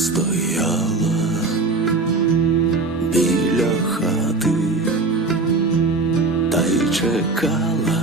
стояла біля хати та й чекала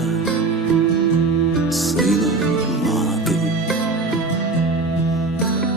сина мати,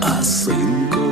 а синко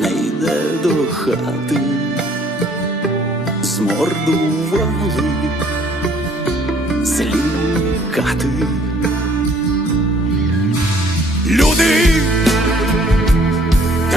не йде до хати, змордували злі кати.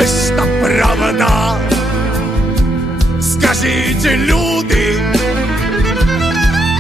чиста правда. Скажіть, люди,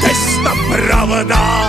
чиста правда.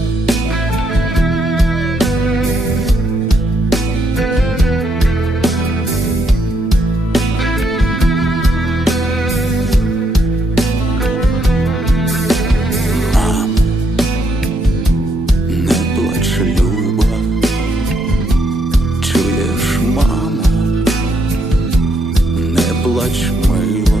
плач мило.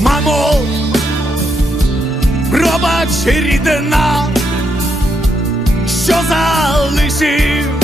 Мамо, пробач рідина, що залишив.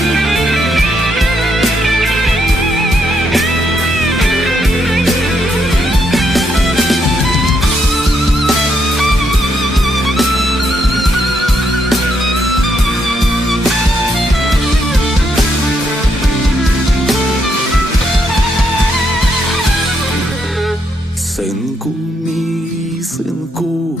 Синку мій, синку,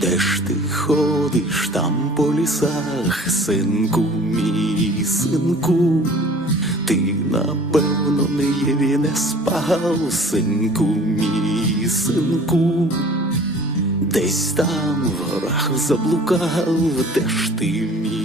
де ж ти ходиш там по лісах, синку мій, синку, ти напевно не є не спав, синку мій, синку, десь там в горах заблукав, де ж ти мій.